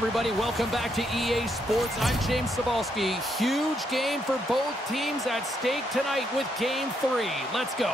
everybody. Welcome back to EA Sports. I'm James Cybulski. Huge game for both teams at stake tonight with Game 3. Let's go.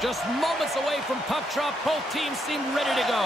Just moments away from puck drop. Both teams seem ready to go.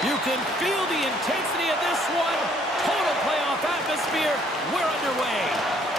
You can feel the intensity of this one. Total playoff atmosphere. We're underway.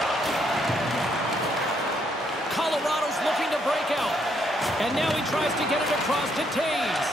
Colorado's looking to break out. And now he tries to get it across to Toews.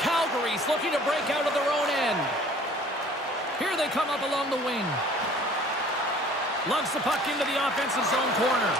Calgary's looking to break out of their own end. Here they come up along the wing. Lugs the puck into the offensive zone corner.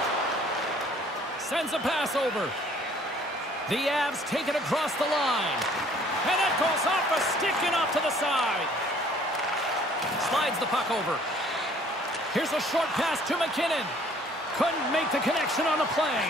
Sends a pass over. The Avs take it across the line. And it goes off a stick and off to the side. Slides the puck over. Here's a short pass to MacKinnon. Couldn't make the connection on the play.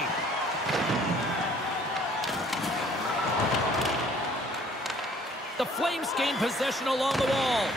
The Flames gain possession along the wall.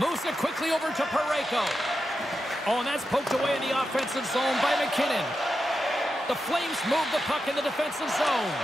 Moves it quickly over to Parayko. Oh, and that's poked away in the offensive zone by MacKinnon. The Flames move the puck in the defensive zone.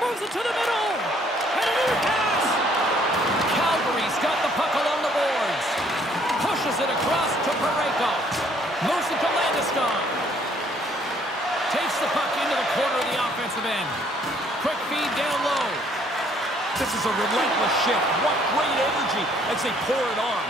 Moves it to the middle. And a new pass. Calgary's got the puck along the boards. Pushes it across to Parayko. Moves it to Landeskog. Takes the puck into the corner of the offensive end. Quick feed down low. This is a relentless shift. What great energy as they pour it on.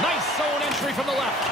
Nice zone entry from the left.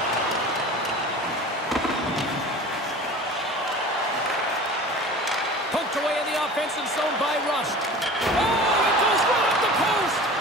Poked away in the offensive zone by Rust. Oh, it goes right up the post.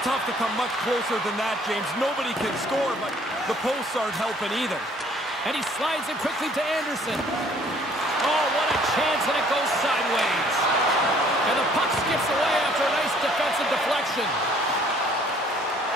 Pretty tough to come much closer than that, James. Nobody can score, but the posts aren't helping either. And he slides it quickly to Anderson. Oh, what a chance, and it goes sideways. And the puck skips away after a nice defensive deflection.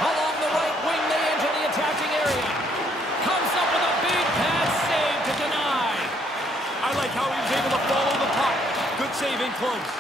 Along the right wing, they enter the attacking area. Comes up with a big pass save to deny. I like how he was able to follow the puck. Good save in close.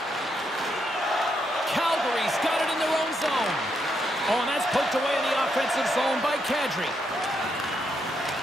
Calgary's got it in their own zone. Oh, and that's poked away in the offensive zone by Kadri.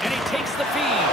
And he takes the feed.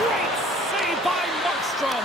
Great save by Markstrom.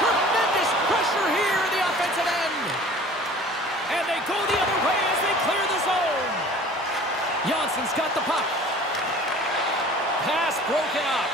Tremendous pressure here in the offensive end. And they go the other way as they clear the zone. Johnson's got the puck. Pass broken up.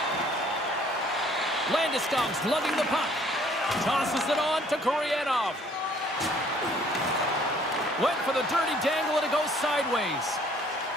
Landeskog's lugging the puck. Tosses it on to Gurianov. Went for the dirty dangle and it goes sideways.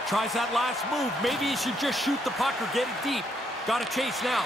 Tries that last move. Maybe he should just shoot the puck or get it deep. Got a chase now.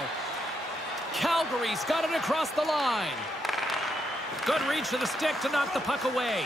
Calgary's got it across the line. Good reach to the stick to knock the puck away.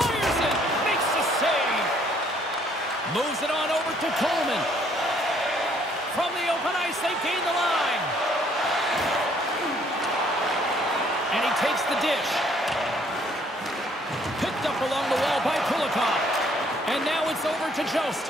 Fires it! Makes the save! Moves it on over to Coleman. From the open ice, they gain the line. And he takes the dish. Along the wall by Kulikov. And now it's over to Jost.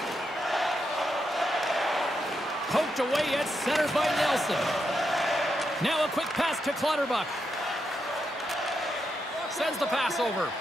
Poked away at center by Nelson. Now a quick pass to Clutterbuck. Sends the pass over.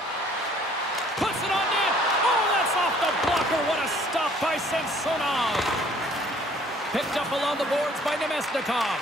Puts it on net. Oh, that's off the blocker. What a stop by Samsonov. Picked up along the boards by Namestnikov.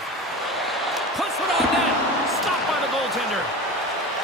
Puts it on net. Stopped by the goaltender.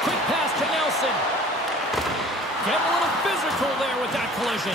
Quick pass to Nelson. Getting a little physical there with that collision.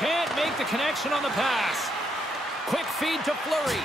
Can't make the connection on the pass. Quick feed to Fleury.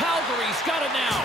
Calgary's got it now.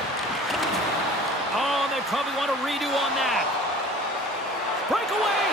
Oh, they probably want to redo on that. Breakaway.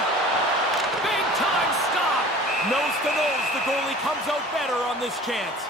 Big time stop. Nose to nose, the goalie comes out better on this chance.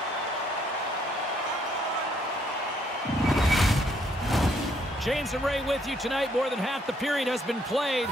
James and Ray with you tonight. More than half the period has been played.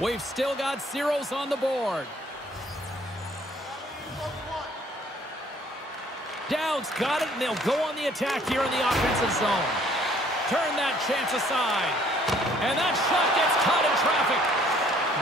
We've still got zeros on the board. Dowd's got it, and they'll go on the attack here in the offensive zone. Turn that chance aside. And that shot gets caught in traffic.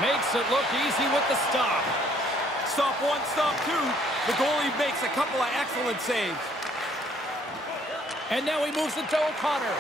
Makes it look easy with the stop. Stop one, stop two. The goalie makes a couple of excellent saves. And now he moves it to O'Connor.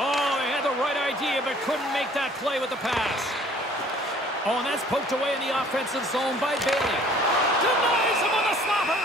Oh, he had the right idea, but couldn't make that play with the pass. Oh, and that's poked away in the offensive zone by Bailey. Denies him on the slapper.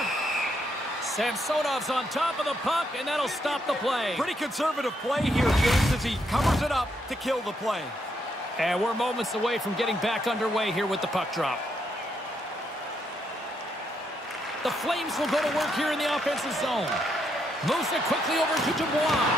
Samsonov's on top of the puck, and that'll stop the play. Pretty conservative play here, James, as he covers it up to kill the play. And we're moments away from getting back underway here with the puck drop. The Flames will go to work here in the offensive zone. Moves it quickly over to Dubois.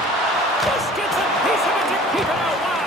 Just gets a piece of it to keep it out.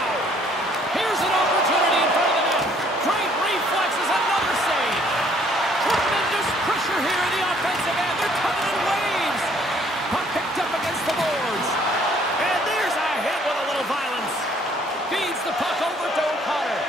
The over to O'Connor.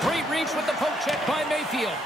Great reach with the poke check by Mayfield.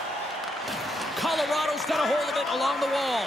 Colorado's got a hold of it along the wall.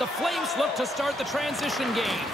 The Flames look to start the transition game.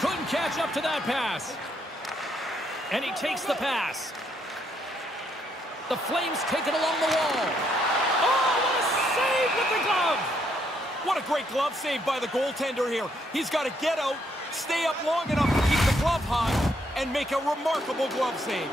Couldn't catch up to that pass. And he takes the pass. The Flames take it along the wall. Oh, what a save with the glove! What a great glove save by the goaltender here. He's got to get out, stay up long enough to keep the glove high, and make a remarkable glove save.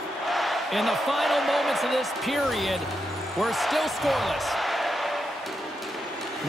In the final moments of this period, we're still scoreless.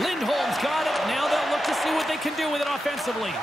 Lindholm's got it. Now they'll look to see what they can do with it offensively.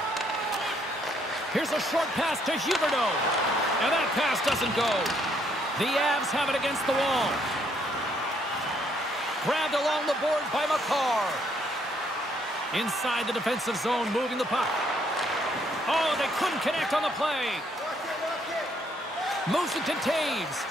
Here's a short pass to Huberdeau. And that pass doesn't go. The Avs have it against the wall. Grabbed along the board by Makar. Inside the defensive zone, moving the puck. Oh, they couldn't connect on the play. Moves it to Toews.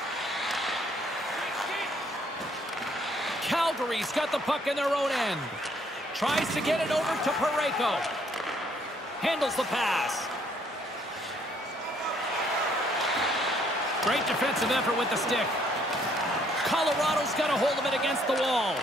Calgary's got the puck in their own end. Tries to get it over to Parayko. Handles the pass. Great defensive effort with the stick. Colorado's got a hold of it against the wall.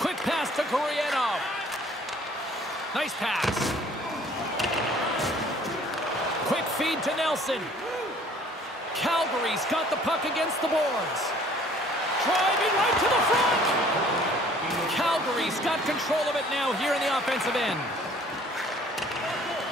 Quick pass to Gurianov. Nice pass. Quick feed to Nelson. Calgary's got the puck against the boards. Driving right to the front. Calgary's got control of it now here in the offensive end.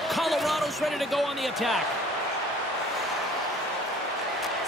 Colorado's ready to go on the attack.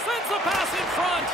Sends the pass in front.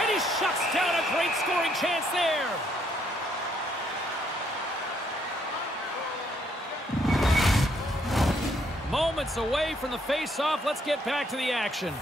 And he shuts down a great scoring chance there. Moments away from the face-off. Let's get back to the action.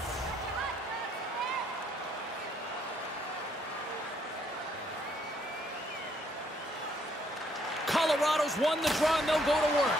Colorado's won the draw and they'll go to work.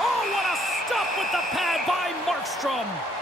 Oh, what a stop with the pad by Markstrom.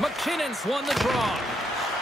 MacKinnon's won the draw.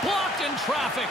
Blocked in traffic.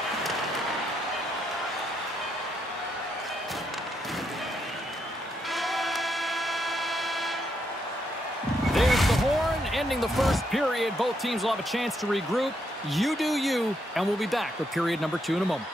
There's the horn, ending the first period. Both teams will have a chance to regroup. You do you, and we'll be back with period number two in a moment.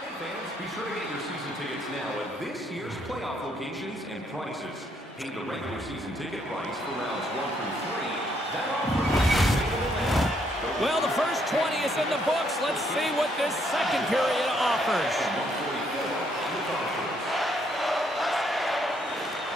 Hey fans, be sure to get your season tickets now at this year's playoff locations and prices. Pay the regular season ticket price for rounds one through three. That offer is available now. Well, the first 20 is in the books. Let's see what this second period offers.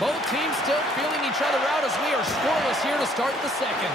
Both teams still feeling each other out as we are scoreless here to start the second.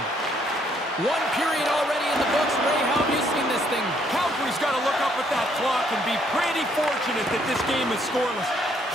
One period already in the books. Ray, how have you seen this thing? Calgary's got to look up at that clock and be pretty fortunate that this game is scoreless.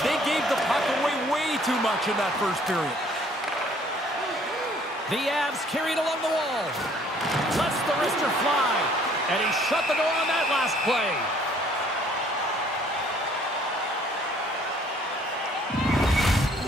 They gave the puck away way too much in that first period. The Avs carried along the And he shut the door on that last play.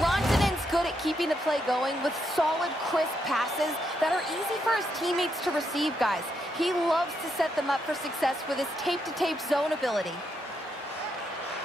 Rantanen's good at keeping the play going with solid, crisp passes that are easy for his teammates to receive, guys. He loves to set them up for success with his tape-to-tape -tape zone ability.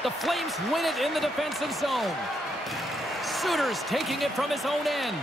The Flames win it in the defensive zone. Suter's taking it from his own end.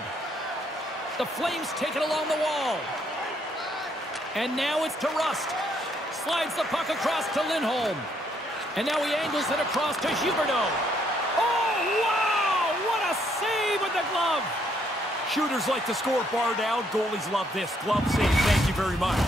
The Flames take it along the wall. And now it's to Rust. Slides the puck across to Lindholm. And now he angles it across to Huberdeau. Oh, wow! What a save with the glove! Shooters like to score bar down. Goalies love this. Glove save. Thank you very much.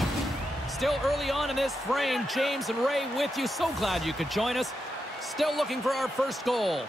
Still early on in this frame, James and Ray with you. So glad you could join us. Still looking for our first goal.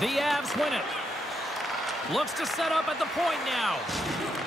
The Avs win it. Looks to set up at the point now.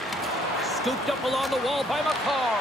Scooped up along the wall by Makar.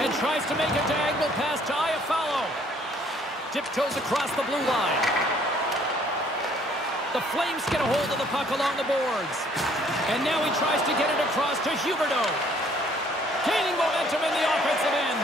And tries to make a diagonal pass to Iafallo. Tiptoes across the blue line. The Flames get a hold of the puck along the boards. And now he tries to get it across to Huberdeau. Gaining momentum in the offensive end.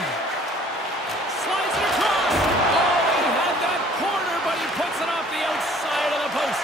Slides it across. Oh, he had that corner, but he puts it off the outside of the post.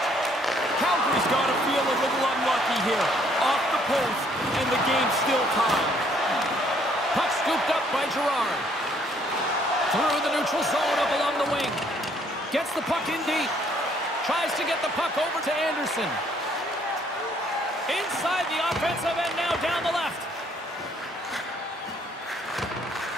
Calgary's got to feel a little unlucky here. Off the post, and the game's still tied. Puck scooped up by Girard. Through the neutral zone up along the wing. Gets the puck in deep. Tries to get the puck over to Anderson. Inside the offensive end now down the left.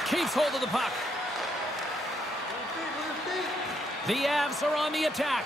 Keeps hold of the puck. The Avs are on the attack.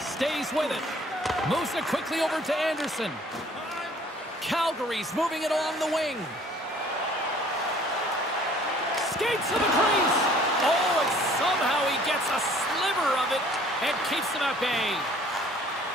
Stays with it. Moves it quickly over to Anderson. Calgary's moving it along the wing. Skates to the crease. Oh, and somehow he gets a sliver of it and keeps them at bay.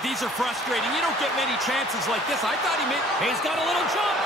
These are frustrating. You don't get many chances like this. I thought he made... He's got a little jump.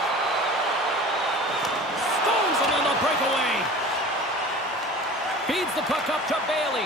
Stones him on the breakaway. Feeds the puck up to Bailey.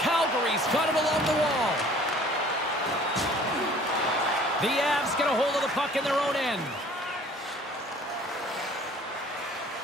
Calgary's got it along the wall. The puck in their own end.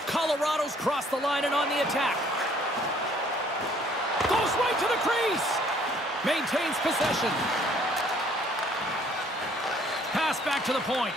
Colorado's crossed the line and on the attack. Goes right to the crease. Maintains possession. Pass back to the point.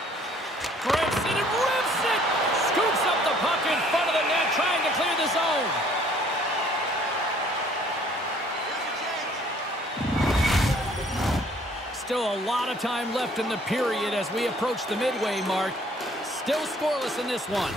Grips it and rips it. Scoops up the puck in front of the net, trying to clear the zone. Still a lot of time left in the period as we approach the midway mark. Still scoreless in this one.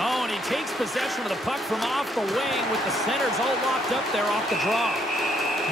Oh, and he takes possession of the puck from off the wing with the centers all locked up there off the draw.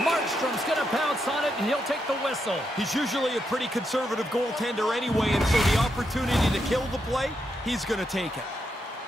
Markstrom's going to pounce on it, and he'll take the whistle. He's usually a pretty conservative goaltender anyway, and so the opportunity to kill the play, he's going to take it.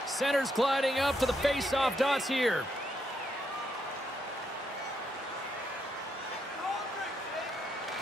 Centers gliding up to the face-off dots here.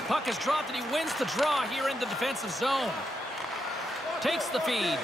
Puck is dropped, and he wins the draw here in the defensive zone. Takes the feed.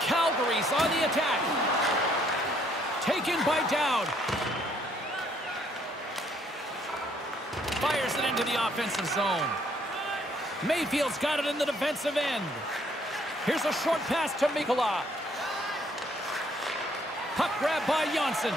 Calgary's on the attack. Taken by Dowd. Fires it into the offensive zone. Mayfield's got it in the defensive end. Here's a short pass to Mikkola. Puck grab by Janssen.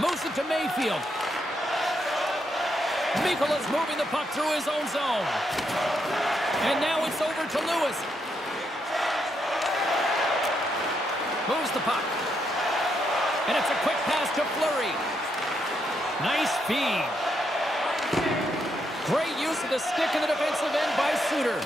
Moves it to Mayfield. Mikkola's moving the puck through his own zone. And now it's over to Lewis. Moves the puck. And it's a quick pass to Fleury. Nice feed. Great use of the stick in the defensive end by Suter.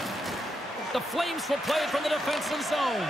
The Flames will play it from the defensive zone.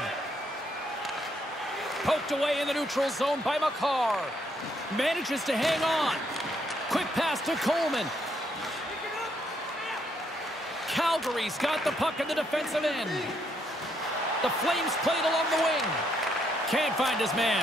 Poked away in the neutral zone by Makar. Manages to hang on. Quick pass to Coleman. Calgary's got the puck in the defensive end. The Flames played along the wing. Can't find his man.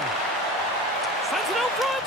Sends it out front.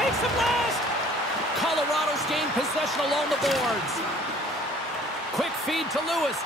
Takes the blast. Colorado's gained possession along the boards. Quick feed to Lewis.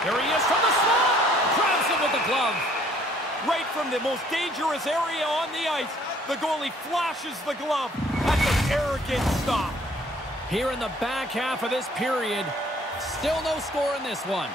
Here he is from the slot. Grabs it with the glove. Right from the most dangerous area on the ice, the goalie flashes the glove. That's an arrogant stop. Here in the back half of this period, still no score in this one.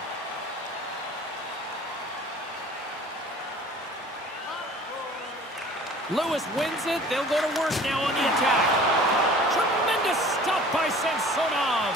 Lewis wins it. They'll go to work now on the attack. Tremendous stop by Samsonov.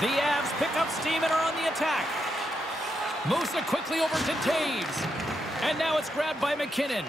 The Avs pick up steam and are on the attack. It quickly over to Toews. And now it's grabbed by MacKinnon.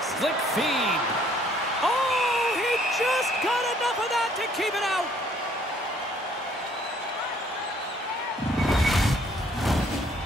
Slick feed. Just got enough of that to keep it out.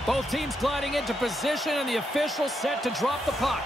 Both teams gliding into position and the official set to drop the puck.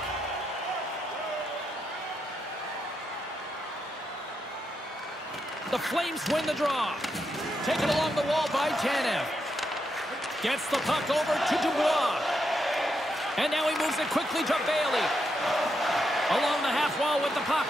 The The Flames win the draw. Taken along the wall by Tanev. Gets the puck over to Dubois. And now he moves it quickly to Bailey. Along the half wall with the puck.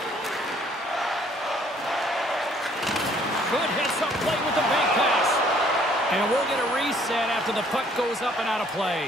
Good heads-up play with the bank pass. And we'll get a reset after the puck goes up and out of play.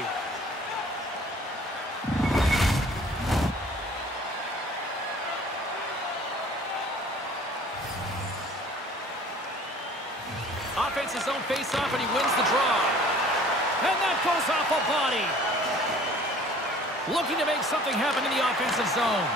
Offense his own face-off, and he wins the draw. And that goes off a body. Looking to make something happen in the offensive zone.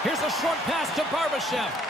Here's a short pass to Barbashev.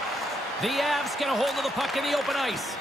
The Avs get a hold of the puck in the open ice.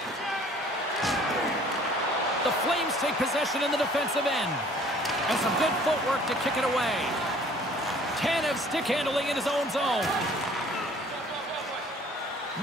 The Flames take possession in the defensive end. And some good footwork to kick it away. Tanev stick handling in his own zone.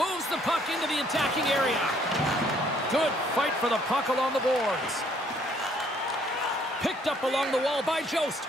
Moves the puck into the attacking area. Good fight for the puck along the boards. Picked up along the wall by Jost.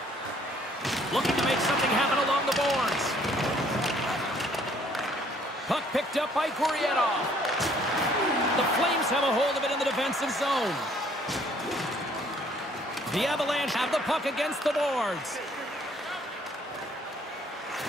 Looking to make something happen along the boards. Puck picked up by Gurianov. The Flames have a hold of it in the defensive zone. The Avalanche have the puck against the boards.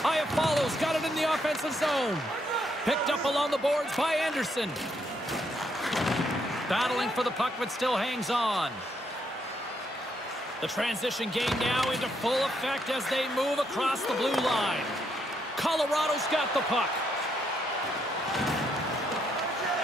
Iafallo's got it in the offensive zone. Picked up along the boards by Anderson. Battling for the puck, but still hangs on. The transition game now into full effect as they move across the blue line. Colorado's got the puck.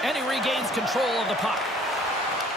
And he regains control of the puck.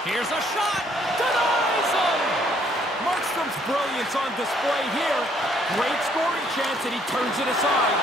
Here's a shot. Denies him! Markstrom's brilliance on display here. Great scoring chance, and he turns it aside.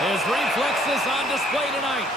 His reflexes on display tonight.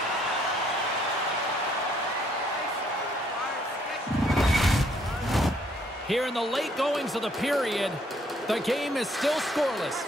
Here in the late goings of the period, the game is still scoreless.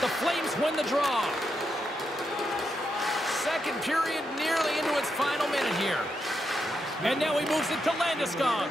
The Flames win the draw. Second period nearly into its final minute here. And now he moves it to Landeskog.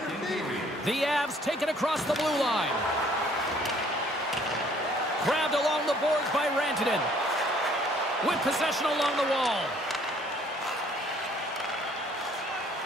The Avs take it across the blue line. Grabbed along the boards by Rantanen. With possession along the wall.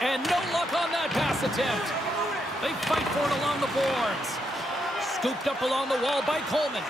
And no luck on that pass attempt. They fight for it along the boards. Scooped up along the wall by Coleman.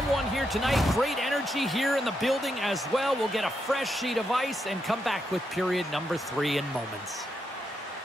Fun one here tonight. Great energy here in the building as well. We'll get a fresh sheet of ice and come back with period number three in moments.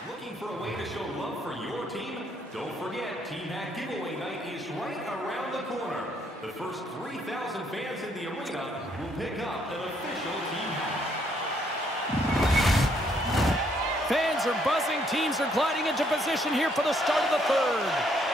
Looking for a way to show love for your team? Don't forget, Team Hat Giveaway Night is right around the corner. The first 3,000 fans in the arena will pick up an official Team Hat. Fans are buzzing. Teams are gliding into position here for the start of the third.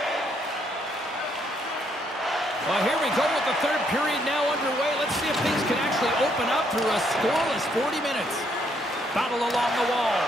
Well, here we go with the third period now underway. Let's see if things can actually open up through a scoreless 40 minutes. Battle along the wall.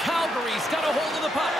Calgary's got a hold of the puck.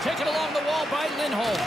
Taken along the wall by Lindholm.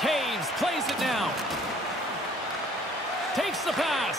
Toews plays it now. Takes the pass.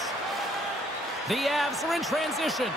The Avs are in transition.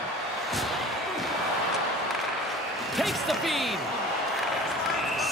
Takes the feed.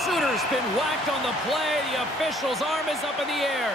Suter's been whacked on the play. The official's arm is up in the air.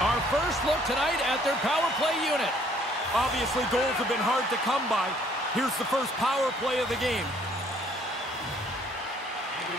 Our first look tonight at their power play unit. Obviously, goals have been hard to come by. Here's the first power play of the game.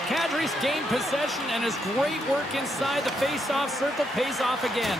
Kadri's gained possession and his great work inside the face-off circle pays off again.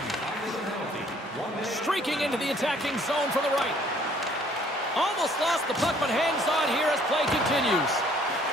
Streaking into the attacking zone for the right. Almost lost the puck, but hangs on here as play continues.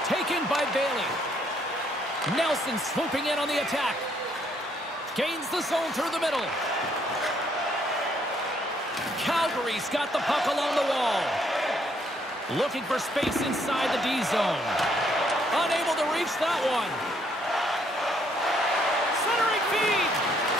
Taken by Bailey. Nelson swooping in on the attack. Gains the zone through the middle. Calgary's got the puck along the wall. Looking for space inside the D zone. Unable to reach that one. Centering feed.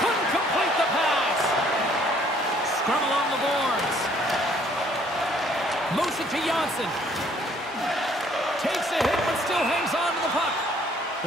Couldn't complete the pass. Scrum along the boards. It to Janssen. Takes a hit, but still hangs on to the puck.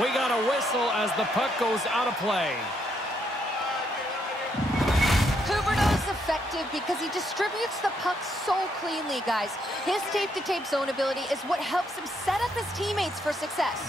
We got a whistle as the puck goes out of play. Effective because he distributes the puck so cleanly, guys. His tape-to-tape -tape zone ability is what helps him set up his teammates for success.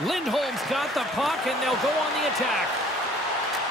Lindholm's got the puck, and they'll go on the attack.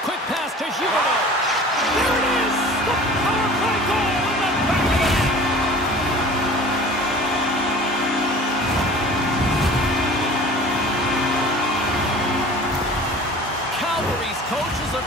Quick pass to Huberdeau. There it is!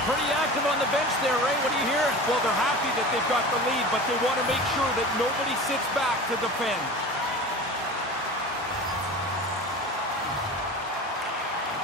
Pretty active on the bench there, Ray. What do you hear? Well, they're happy that they've got the lead, but they want to make sure that nobody sits back to defend.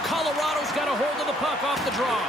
Colorado's got a hold of the puck off the draw.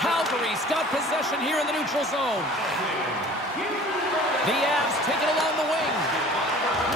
Calgary's got possession here in the neutral zone. The Avs take it along the wing.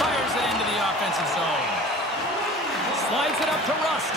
Fires it into the offensive zone. Slides it up to Rust.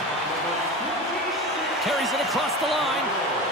Carries it across the line.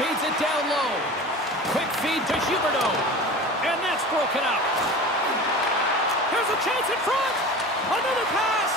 Feeds it down low. Quick feed to Huberdeau. And that's broken up. Here's a chance in front. Another pass.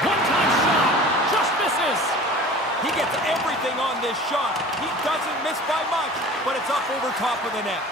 One-time shot. Just misses. He gets everything on this shot. He doesn't miss by much, but it's up over top of the net.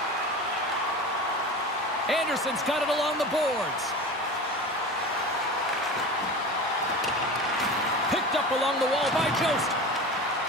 Anderson's got it along the boards. Picked up along the wall by Jost.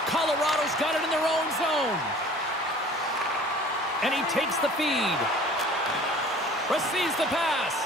Colorado's got it in their own zone. And he takes the feed. Receives the pass.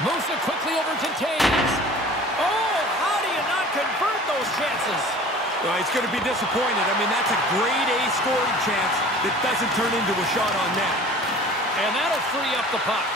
Moves it quickly over to Toews. Oh, how do you not convert those chances? Well, he's going to be disappointed. I mean, that's a grade A scoring chance that doesn't turn into a shot on net. And that'll free up the puck.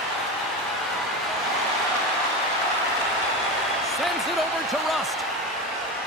Sends it over to Rust.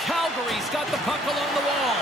Calgary's got the puck along the wall.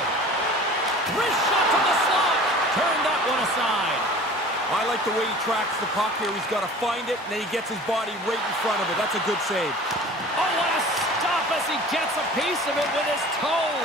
Wrist shot from the slot. Turn that one aside. I like the way he tracks the puck here. He's got to find it, and then he gets his body right in front of it. That's a good save. Oh, what a stop as he gets a piece of it with his toe.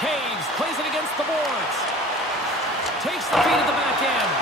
Toews plays it against the boards. Takes the feed at the back end.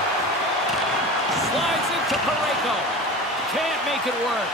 Slides it to Parayko. Can't make it work.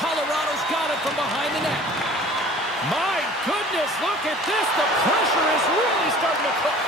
Colorado's got it from behind the net. Goodness, look at this. The pressure is really starting to cook.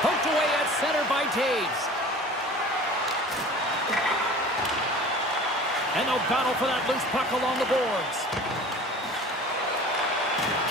Poked away at center by Toews. And they'll battle for that loose puck along the boards.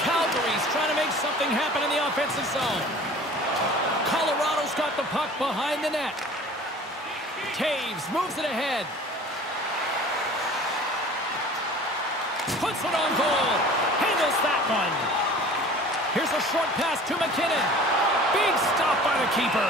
Calgary's trying to make something happen in the offensive zone. Colorado's got the puck behind the net. Toews moves it ahead. Puts it on goal. Handles that one. Here's a short pass to MacKinnon. Big stop by the keeper.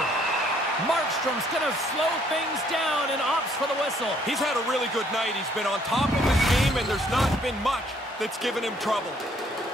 Markstrom's going to slow things down and opts for the whistle. He's had a really good night. He's been on top of his game, and there's not been much that's given him trouble.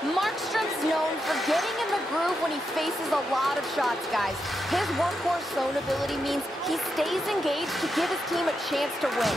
Markstrom's known for getting in the groove when he faces a lot of shots, guys. His workhorse zone ability means he stays engaged to give his team a chance to win.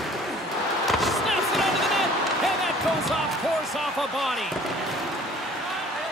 Snaps it under the net, and that goes off, pours off a body.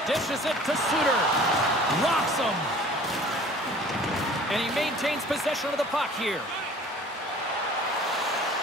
Dishes it to Suter. Rocks him. And he maintains possession of the puck here.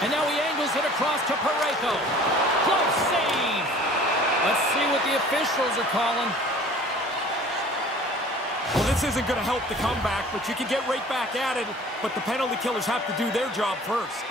And now he angles it across to Parayko. Close save. Let's see what the officials are calling. Well, this isn't going to help the comeback, but you can get right back at it. But the penalty killers have to do their job first.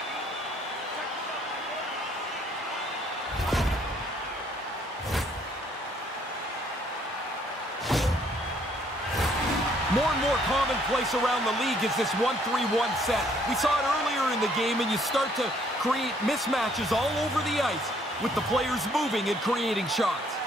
More and more commonplace around the league is this 1-3-1 set. We saw it earlier in the game, and you start to create mismatches all over the ice with the players moving and creating shots.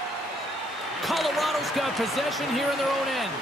Colorado's got possession here in their own end.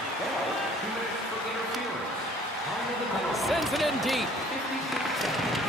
Sends it in deep.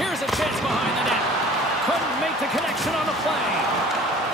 Here's a chance behind the net. Couldn't make the connection on the play.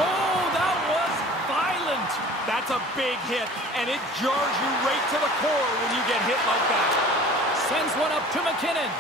Oh, that was violent. That's a big hit, and it jars you right to the core when you get hit like that. Sends one up to MacKinnon.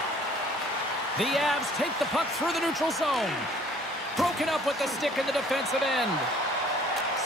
The Avs take the puck through the neutral zone. Broken up with the stick in the defensive end.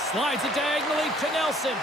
Slides it diagonally to Nelson.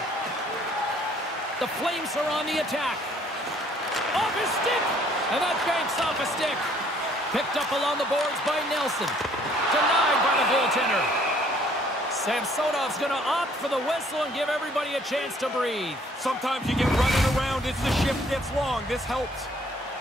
The Flames are on the attack. Off his stick. And that banks off a stick. Picked up along the boards by Nelson. Denied by the goaltender. Samsonov's going to opt for the whistle and give everybody a chance to breathe. Sometimes you get running around as the shift gets long. This helps.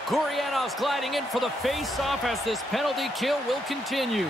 Gurianov's gliding in for the face-off as this penalty kill will continue.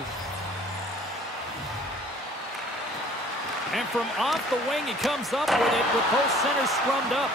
And from off the wing, he comes up with it with both centers scrummed up.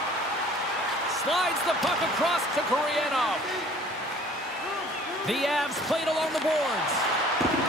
Slides the puck across to Gurianov. The Avs played along the boards.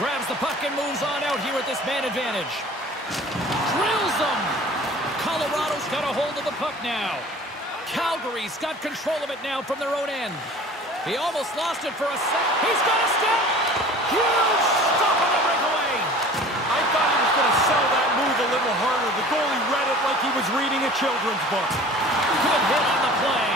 Grabs the puck and moves on out here with this man advantage. Drills them. Colorado's got a hold of the puck now. Calgary's got control of it now from their own end. He almost lost it for a sec. He's got a step. Huge stop on the breakaway. I thought he was going to sell that move a little harder. The goalie read it like he was reading a children's book. Good hit on the play.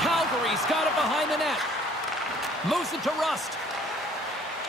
Calgary's got it behind the net. Moves it to Rust.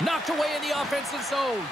Knocked away in the offensive zone.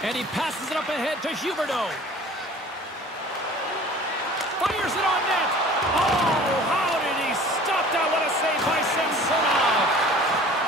And he passes it up ahead to Huberdeau. Fires it on net. Oh, how did he stop that? What a save by Samsonov.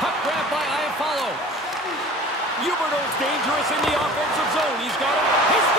Puck grab by Iafallo. Huberdeau's dangerous in the offensive zone. He's got it. He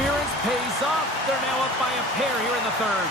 perseverance pays off. They're now up by a pair here in the third.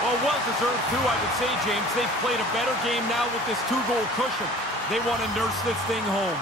Well, well-deserved, too, I would say, James. They've played a better game now with this two-goal cushion. They want to nurse this thing home.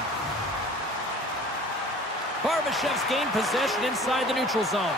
Barbashev's gained possession inside the neutral zone.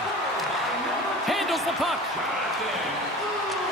Handles the puck.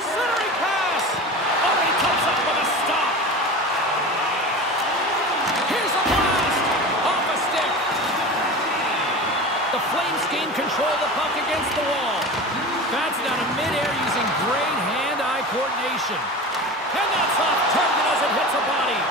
Centering pass. Oh, he comes up with a stop. Here's a blast. Off a stick. The Flames gain control the puck against the wall. Bats down in midair using great hand-eye coordination. And that's off target as it hits a body.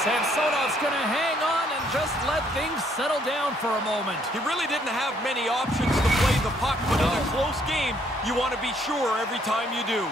Samsonov's going to hang on and just let things settle down for a moment. He really didn't have many options to play the puck, but in a close game, you want to be sure every time you do.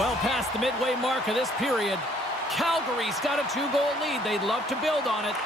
Well past the midway mark of this period, Calgary's got a two-goal lead. They'd love to build on it.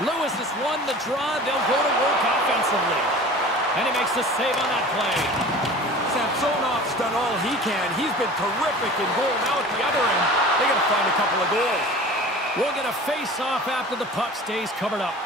Lewis has won the draw. They'll go to work offensively. And he makes the save on that play. Samsonov's done all he can. He's been terrific in goal. Now at the other end, they got to find a couple of goals. We'll get a face-off after the puck stays covered up.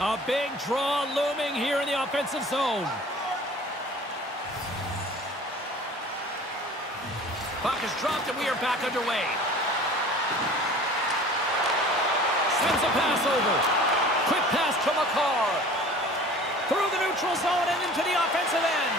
A big draw looming here in the offensive zone. Puck is dropped and we are back underway. Sends a pass over. Quick pass to Makar. Through the neutral zone and into the offensive end.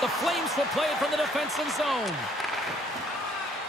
The Flames will play it from the defensive zone.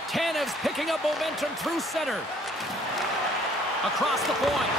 Tanev's picking up momentum through center. Across the point.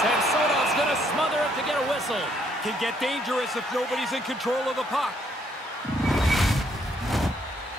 Samsonov's going to smother it to get a whistle. Can get dangerous if nobody's in control of the puck.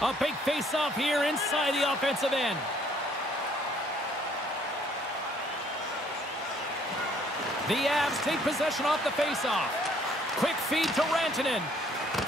A big face-off here inside the offensive end. The Avs take possession off the face-off. Quick feed to Rantanen.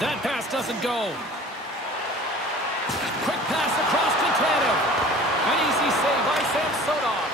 That pass doesn't go. Quick pass across to Tanev. An easy save by Sam Samsonov.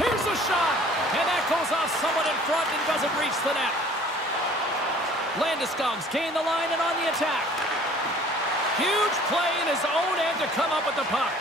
Here's a shot. And that goes off someone in front and doesn't reach the net. Landeskog's gained the line and on the attack. Huge play in his own end to come up with the puck.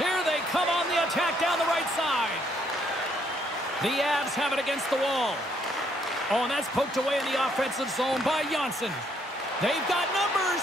Here they come on the attack down the right side. The Avs have it against the wall. Oh, and that's poked away in the offensive zone by Janssen. They've got numbers.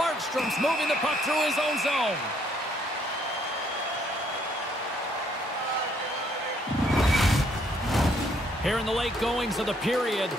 Markstrom's moving the puck through his own zone. Here in the late goings of the period,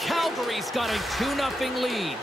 Calgary's got a 2-0 lead.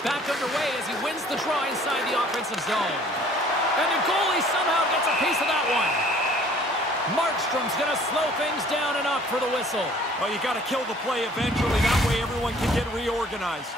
Back underway as he wins the draw inside the offensive zone. And the goalie somehow gets a piece of that one. Markstrom's going to slow things down and up for the whistle. Well, you got to kill the play eventually. That way everyone can get reorganized.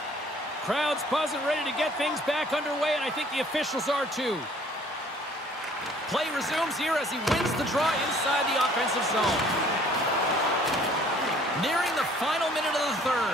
Crowd's buzzing, ready to get things back underway, and I think the officials are too. Play resumes here as he wins the draw inside the offensive zone. Nearing the final minute of the third.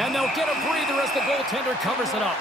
And they'll get a breather as the goaltender covers it up.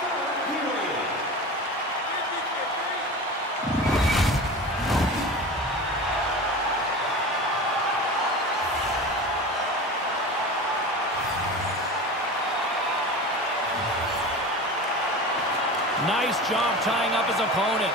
Nice job tying up his opponent.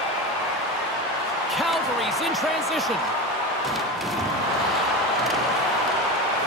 Calgary's in transition.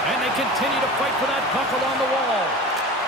And they continue to fight for that puck along the wall.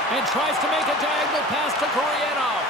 And tries to make a diagonal pass to Gurianov.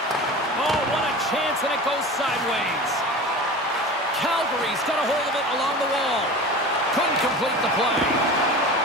Oh, what a chance, and it goes sideways. Calgary's got a hold of it along the wall. Couldn't complete the play.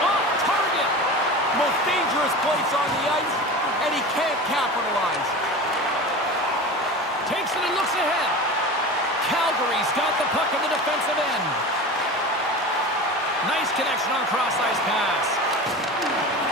Off target. Most dangerous place on the ice, and he can't capitalize. Takes it and looks ahead. Calgary's got the puck in the defensive end. Nice connection on cross-ice pass.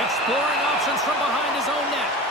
Exploring options from behind his own net.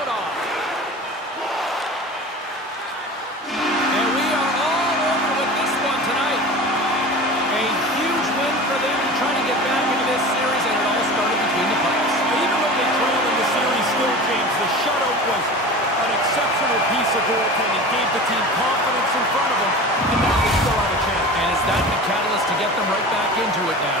Of goaltending. Gave the team confidence in front of them, and now they still have a chance. And is that the catalyst to get them right back into it now?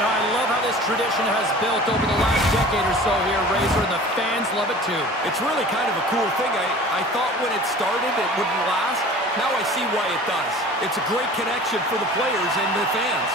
Now, I love how this tradition has built over the last decade or so here, Razor, and the fans love it too. It's really kind of a cool thing. I, I thought when it started it wouldn't last. Now I see why it does. It's a great connection for the players and the fans.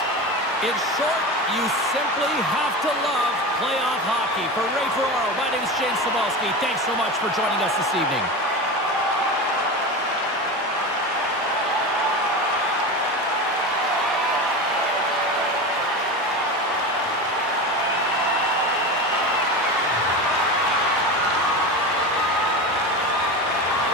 In short, you simply have to love playoff hockey. For Ray Ferraro, my name is James Cybulski. Thanks so much for joining us this evening.